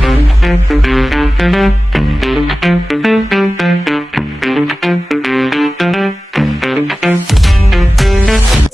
Thank you.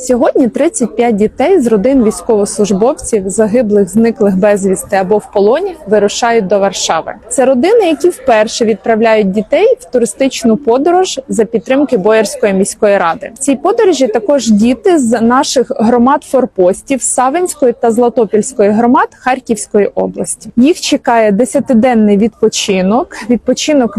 Сьогодні 35 дітей з родин військовослужбовців, загиблих, зниклих безвісти або в полоні, вирушають до Варшави. Це родини, які вперше відправляють дітей в туристичну подорож за підтримки Боярської міської ради. В цій подорожі також діти з наших громад форпостів Савинської та Златопільської громад Харківської області. Їх чекає десятиденний відпочинок, відпочинок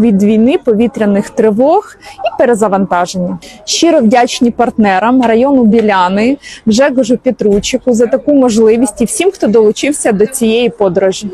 від війни, повітряних тривог і перезавантаження. Щиро вдячні партнерам району Біляни, Жегожу Петручику за таку можливість і всім, хто долучився до цієї подорожі.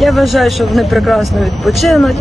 Я вважаю, що вони прекрасно відпочинуть,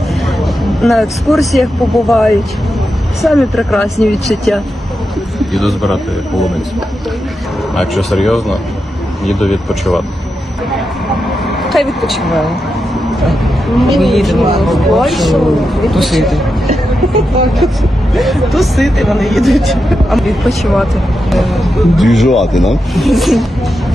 на екскурсіях побувають. Самі прекрасні відчуття. Їду збирати полуницю. А якщо серйозно, їду відпочивати. Хай відпочиває. Ми їдемо в Польщу тусити. Тусити вони їдуть. А відпочивати. Двіжувати, ну?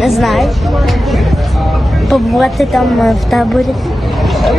Не знаю. Побувати там е, в таборі.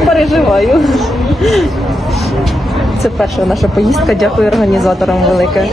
Переживаю. Це перша наша поїздка. Дякую організаторам велике.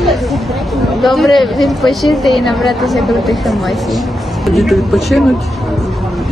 добре відпочити і набратися крутих емоцій. Діти відпочинуть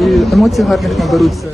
і емоцій гарних наберуться.